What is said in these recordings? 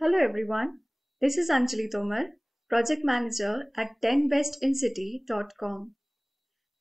Hello everyone, this is Anjali Tomar, Project Manager at 10bestincity.com.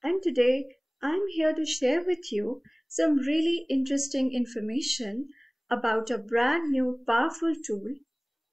And today I'm here to share with you some really interesting information about a brand new powerful tool,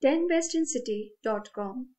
10bestincity.com.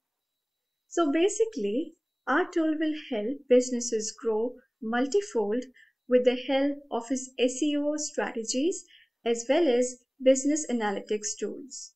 So basically, our tool will help businesses grow multifold with the help of its SEO strategies as well as business analytics tools.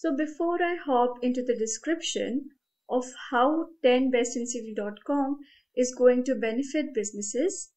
So before I hop into the description of how 10bestincity.com is going to benefit businesses,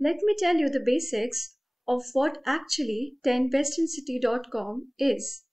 let me tell you the basics of what actually 10bestincity.com is.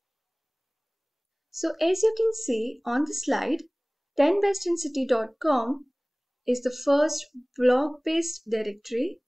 So as you can see on the slide, 10bestincity.com is the first blog-based directory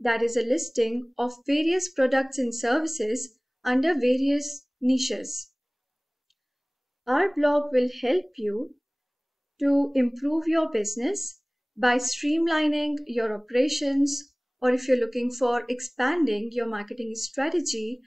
that is a listing of various products and services under various niches. Our blog will help you to improve your business by streamlining your operations or if you're looking for expanding your marketing strategy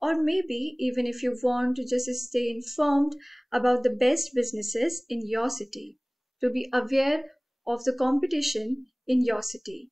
or maybe even if you want to just stay informed about the best businesses in your city to be aware of the competition in your city.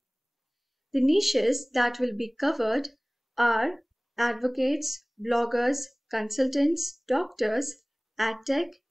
The niches that will be covered are advocates, bloggers, consultants, doctors, ad tech,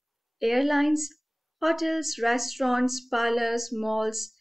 airlines, hotels, restaurants, parlors, malls,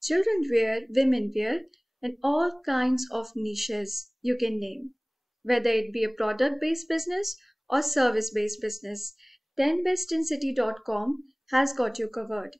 children wear, women wear, and all kinds of niches you can name. Whether it be a product based business or service based business, 10bestincity.com has got you covered.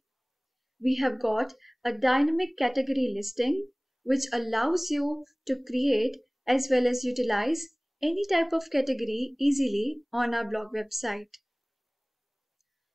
We have got a dynamic category listing which allows you to create as well as utilize any type of category easily on our blog website.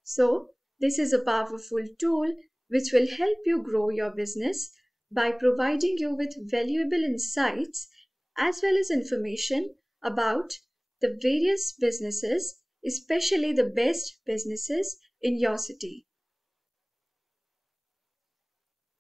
So, this is a powerful tool which will help you grow your business by providing you with valuable insights as well as information about the various businesses, especially the best businesses in your city.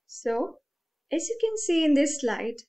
So, as you can see in this slide,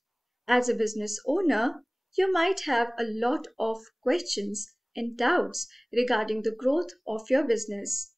as a business owner, you might have a lot of questions and doubts regarding the growth of your business.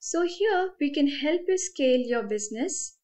So here we can help you scale your business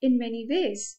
in many ways.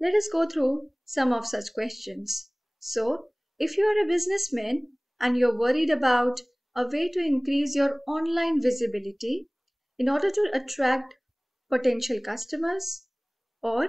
Let us go through some of such questions. So if you are a businessman and you're worried about a way to increase your online visibility in order to attract potential customers, or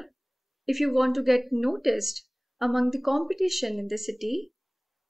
if you want to get noticed among the competition in the city,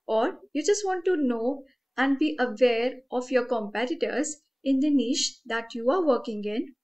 or you just want to know and be aware of your competitors in the niche that you are working in,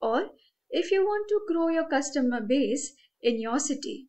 or if you want to grow your customer base in your city.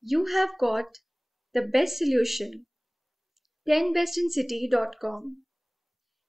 You have got the best solution 10bestincity.com.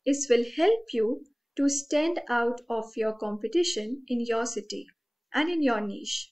It will help you to stand out of your competition in your city and in your niche.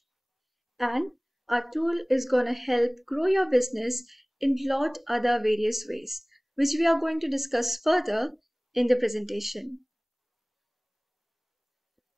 And our tool is going to help grow your business in lot other various ways, which we are going to discuss further in the presentation.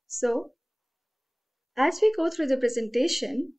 So, as we go through the presentation,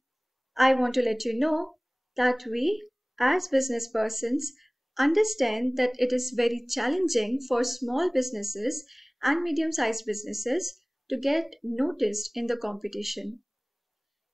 I want to let you know that we, as business persons, understand that it is very challenging for small businesses and medium-sized businesses to get noticed in the competition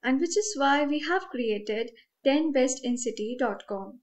and which is why we have created 10bestincity.com.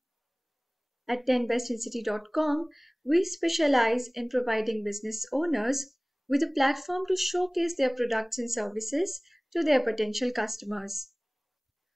At 10bestincity.com, we specialize in providing business owners with a platform to showcase their products and services to their potential customers.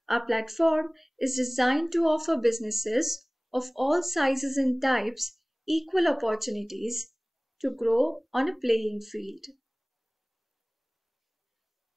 Our platform is designed to offer businesses of all sizes and types equal opportunities to grow on a playing field.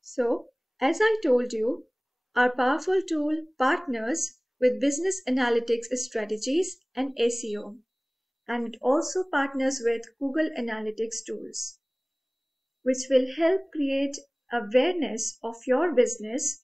So, as I told you, our powerful tool partners with business analytics strategies and SEO, and it also partners with Google Analytics tools, which will help create awareness of your business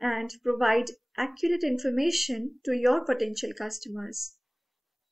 and provide accurate information to your potential customers,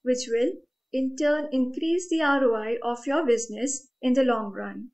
which will in turn increase the ROI of your business in the long run.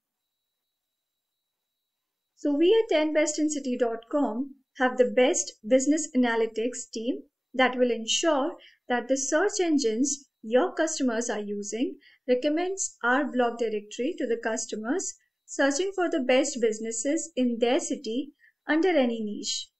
So we at 10bestincity.com have the best business analytics team that will ensure that the search engines your customers are using recommends our blog directory to the customers searching for the best businesses in their city under any niche.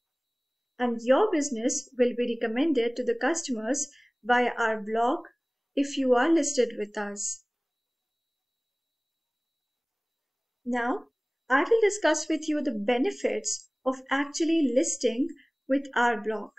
And your business will be recommended to the customers via our blog if you are listed with us. Now, I will discuss with you the benefits of actually listing with our blog.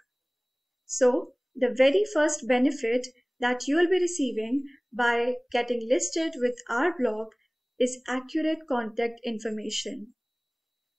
So, the very first benefit that you will be receiving by getting listed with our blog is accurate contact information.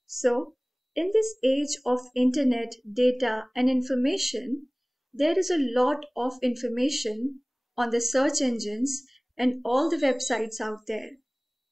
So, in this age of internet, data, and information, there is a lot of information on the search engines and all the websites out there.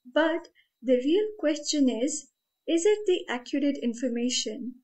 But the real question is is it the accurate information?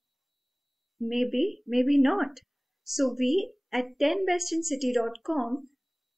Maybe, maybe not. So we at 10bestincity.com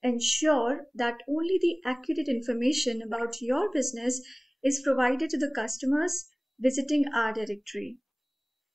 ensure that only the accurate information about your business is provided to the customers visiting our directory.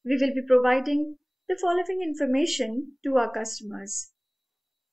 We will be providing the following information to our customers.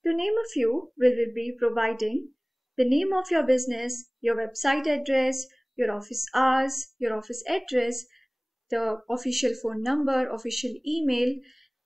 To name a few, we will be providing the name of your business, your website address, your office hours, your office address, the official phone number, official email,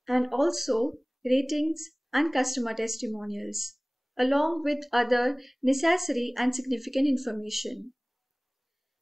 and also ratings and customer testimonials, along with other necessary and significant information.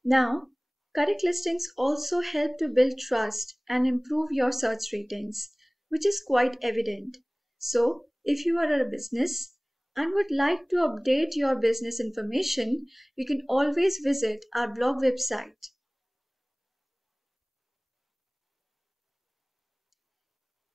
Now, correct listings also help to build trust and improve your search ratings, which is quite evident. So, if you are a business and would like to update your business information, you can always visit our blog website.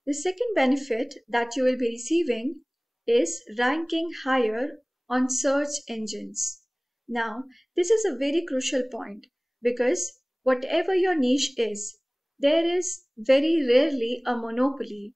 The second benefit that you will be receiving is ranking higher on search engines. Now, this is a very crucial point because whatever your niche is, there is very rarely a monopoly.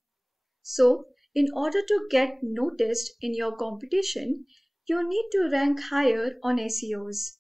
So, in order to get noticed in your competition, you need to rank higher on SEOs.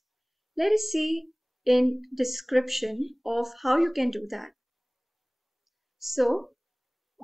Let us see in description of how you can do that. So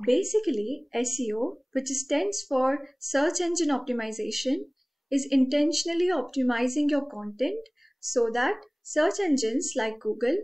basically SEO, which stands for search engine optimization, is intentionally optimizing your content so that search engines like Google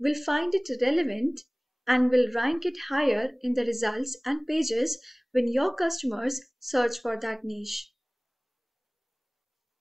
will find it relevant and will rank it higher in the results and pages when your customers search for that niche.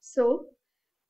So,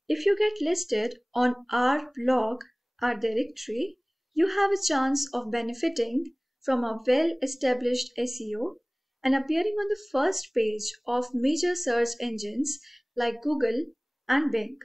if you get listed on our blog, our directory, you have a chance of benefiting from a well established SEO and appearing on the first page of major search engines like Google and Bing.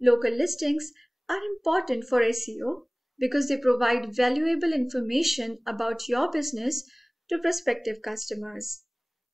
Local listings are important for SEO because they provide valuable information about your business to prospective customers.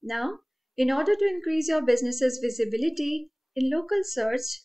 Now, in order to increase your business's visibility in local search,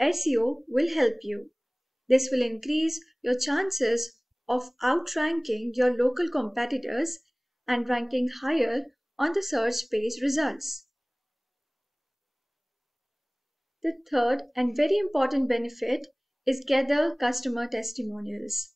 SEO will help you. This will increase your chances of outranking your local competitors and ranking higher on the search page results. The third and very important benefit is gather customer testimonials.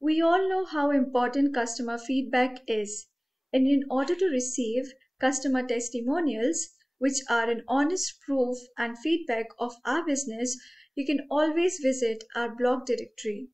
We all know how important customer feedback is, and in order to receive customer testimonials, which are an honest proof and feedback of our business, you can always visit our blog directory.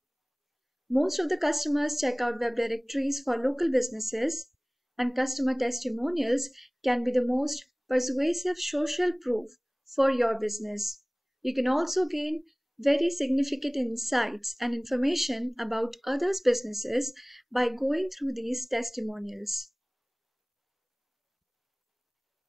Most of the customers check out web directories for local businesses, and customer testimonials can be the most persuasive social proof for your business. You can also gain very significant insights and information about others' businesses by going through these testimonials.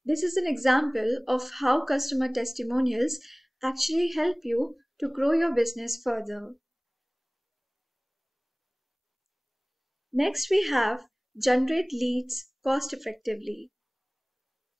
This is an example of how customer testimonials actually help you to grow your business further. Next, we have generate leads cost effectively.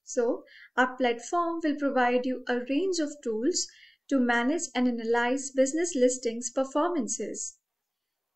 So, our platform will provide you a range of tools to manage and analyze business listings performances.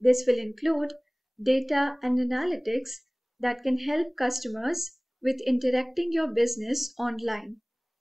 This will include data and analytics that can help customers with interacting your business online.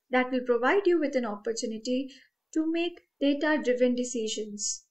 That will provide you with an opportunity to make data driven decisions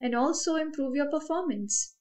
and also improve your performance.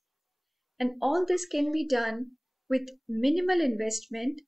And all this can be done with minimal investment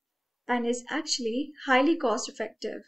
and is actually highly cost effective.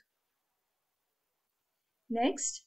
Next,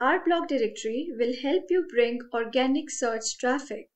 our blog directory will help you bring organic search traffic.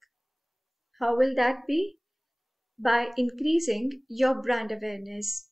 How will that be? By increasing your brand awareness.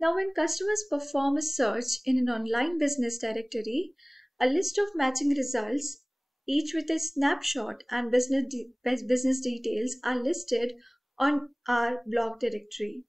Now, when customers perform a search in an online business directory, a list of matching results, each with a snapshot and business, de- business details, are listed on our blog directory.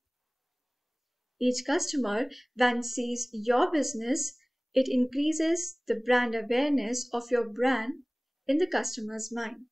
Each customer, when sees your business, it increases the brand awareness of your brand in the customer's mind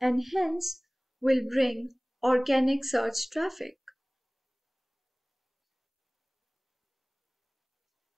and hence will bring organic search traffic.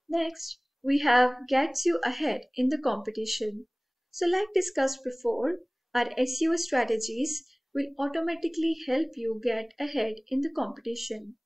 Next, we have gets you ahead in the competition. So like discussed before, our SEO strategies will automatically help you get ahead in the competition.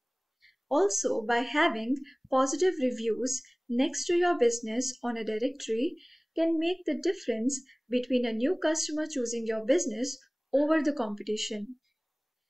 Also, by having positive reviews next to your business on a directory can make the difference between a new customer choosing your business over the competition.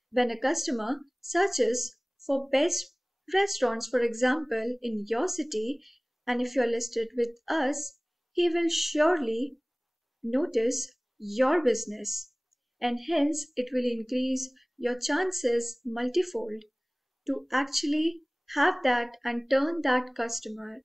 When a customer searches for best restaurants, for example, in your city, and if you're listed with us, he will surely notice your business and hence it will increase your chances multifold to actually have that and turn that customer.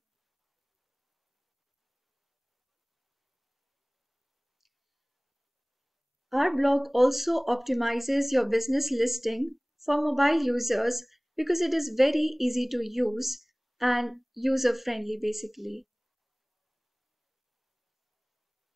Our blog also optimizes your business listing for mobile users because it is very easy to use and user friendly basically.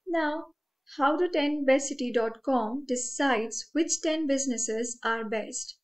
Now, how to 10bestcity.com decides which 10 businesses are best.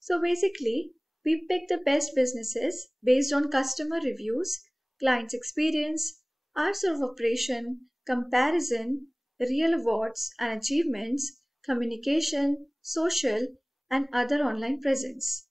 So basically, we pick the best businesses based on customer reviews, client's experience, hours of operation, comparison, real awards and achievements, communication, social, and other online presence.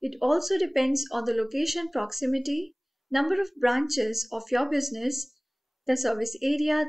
It also depends on the location proximity, number of branches of your business, the service area,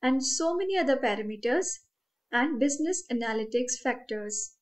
and so many other parameters and business analytics factors.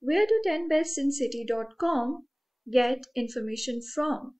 Where do 10bestsincity.com get information from?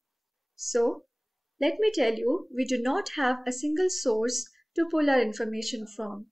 So, let me tell you, we do not have a single source to pull our information from.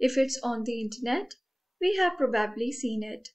If it's on the internet, we have probably seen it.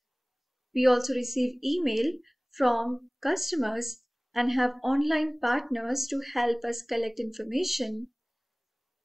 We also receive email from customers and have online partners to help us collect information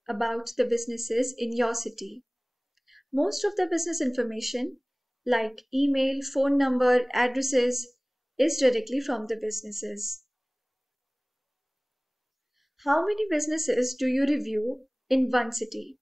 about the businesses in your city. Most of the business information, like email, phone number, addresses, is directly from the businesses. How many businesses do you review in one city?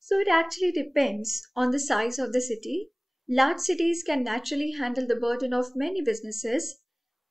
So it actually depends on the size of the city Large cities can naturally handle the burden of many businesses,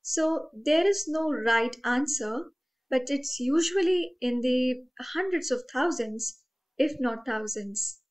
so there is no right answer, but it's usually in the hundreds of thousands, if not thousands.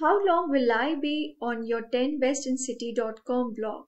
How long will I be on your 10bestincity.com blog?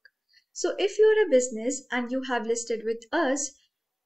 So, if you're a business and you have listed with us,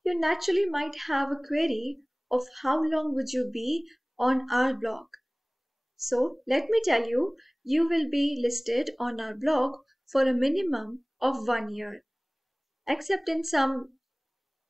you naturally might have a query of how long would you be on our blog. So let me tell you, you will be listed on our blog for a minimum of one year, except in some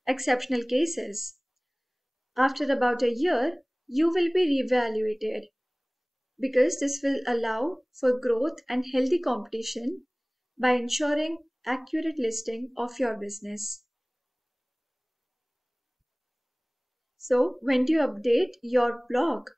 exceptional cases. After about a year, you will be reevaluated because this will allow for growth and healthy competition by ensuring accurate listing of your business. So, when do you update your blog?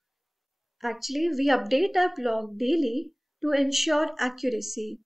Actually, we update our blog daily to ensure accuracy.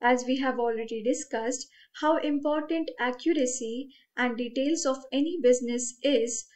As we have already discussed, how important accuracy and details of any business is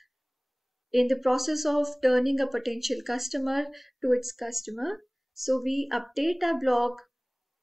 in the process of turning a potential customer to its customer. So, we update our blog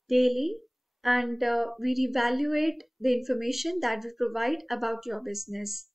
daily and uh, we reevaluate the information that we provide about your business.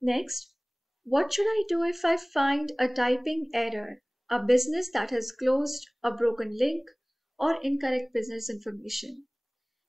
Next, what should I do if I find a typing error, a business that has closed, a broken link, or incorrect business information?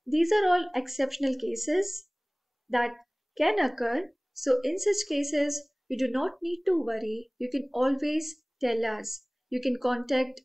These are all exceptional cases that can occur. So, in such cases, you do not need to worry. You can always tell us. You can contact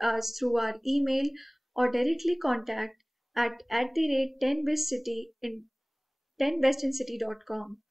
us through our email or directly contact at at the rate 10bestcity in 10bestincity.com.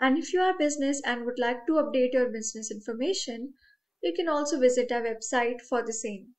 And if you are business and would like to update your business information, you can also visit our website for the same.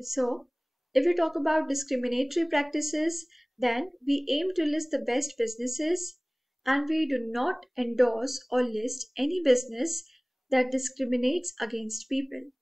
So, if we talk about discriminatory practices, then we aim to list the best businesses and we do not endorse or list any business that discriminates against people.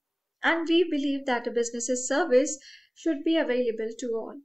And we believe that a business's service should be available to all.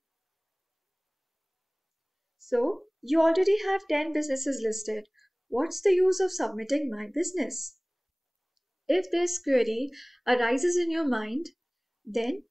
So, you already have 10 businesses listed. What's the use of submitting my business? If this query arises in your mind, then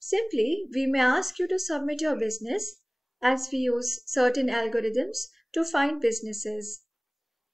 simply we may ask you to submit your business as we use certain algorithms to find businesses.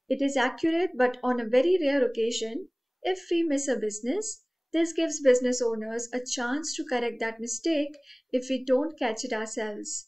It is accurate, but on a very rare occasion, if we miss a business, this gives business owners a chance to correct that mistake if we don't catch it ourselves.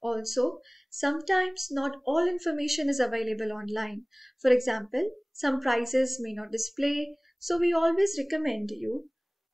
Also, sometimes not all information is available online. For example, some prices may not display, so we always recommend you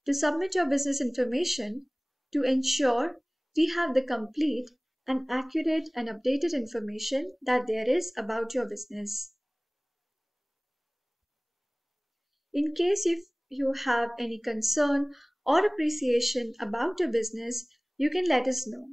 to submit your business information to ensure we have the complete and accurate and updated information that there is about your business. In case if you have any concern or appreciation about your business, you can let us know.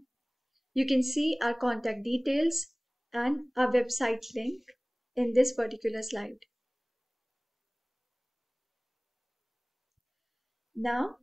You can see our contact details and our website link in this particular slide. Now,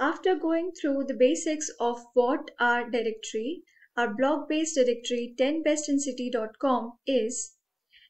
after going through the basics of what our directory our blog-based directory 10bestincity.com is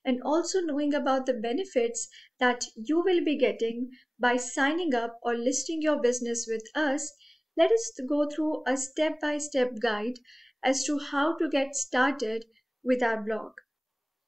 and also knowing about the benefits that you will be getting by signing up or listing your business with us, let us go through a step-by-step -step guide as to how to get started with our blog.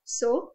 So,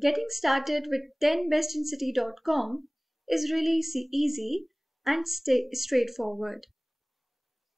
getting started with 10bestincity.com is really easy and straightforward.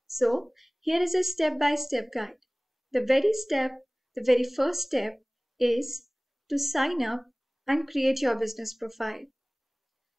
So, here is a step-by-step -step guide. The very step, the very first step is to sign up and create your business profile.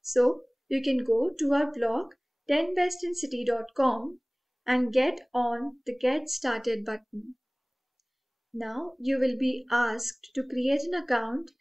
So you can go to our blog 10bestincity.com and get on the get started button. Now you will be asked to create an account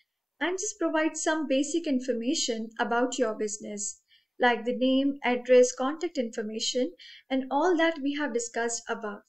and just provide some basic information about your business like the name, address, contact information and all that we have discussed above.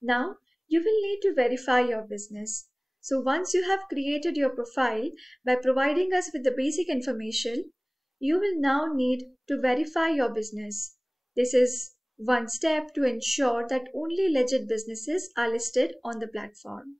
Now, you will need to verify your business. So once you have created your profile by providing us with the basic information, you will now need to verify your business. This is one step to ensure that only legit businesses are listed on the platform.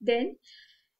Then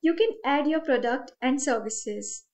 you can add your product and services.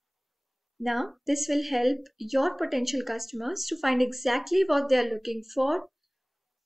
Now, this will help your potential customers to find exactly what they are looking for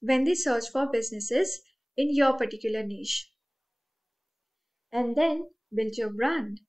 when they search for businesses in your particular niche. And then build your brand.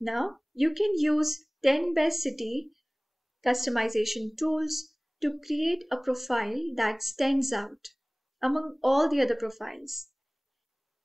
Now you can use 10 best city customization tools to create a profile that stands out among all the other profiles.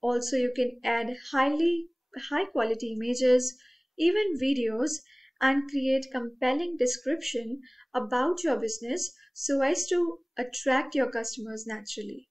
Also, you can add highly high quality images, even videos, and create compelling description about your business so as to attract your customers naturally.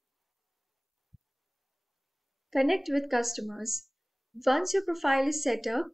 Connect with customers. Once your profile is set up,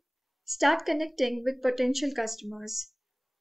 start connecting with potential customers.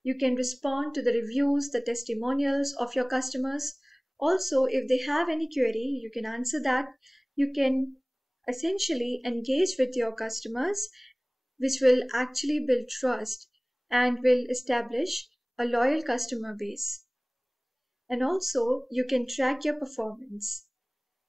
You can respond to the reviews, the testimonials of your customers. Also, if they have any query, you can answer that. You can essentially engage with your customers, which will actually build trust and will establish a loyal customer base. And also, you can track your performance.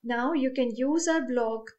Now you can use our blog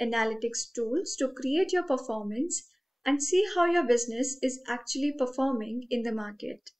analytics tools to create your performance and see how your business is actually performing in the market.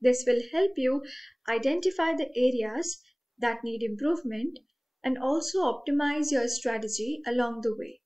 This will help you identify the areas that need improvement and also optimize your strategy along the way.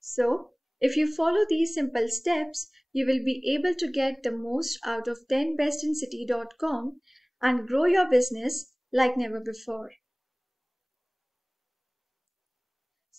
So, if you follow these simple steps, you will be able to get the most out of 10bestincity.com and grow your business like never before.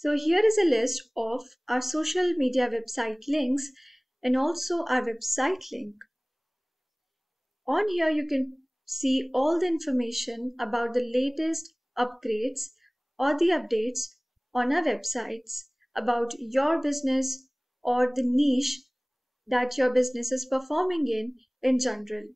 So here is a list of our social media website links and also our website link. On here you can see all the information about the latest upgrades or the updates on our websites about your business or the niche that your business is performing in in general.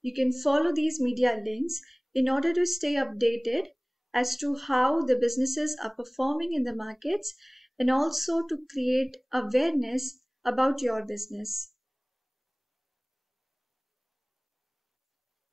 You can follow these media links in order to stay updated as to how the businesses are performing in the markets and also to create awareness about your business.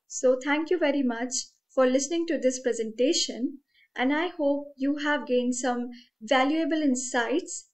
So thank you very much for listening to this presentation and I hope you have gained some valuable insights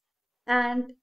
and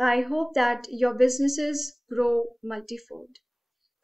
I hope that your businesses grow multifold.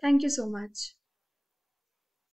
Thank you so much.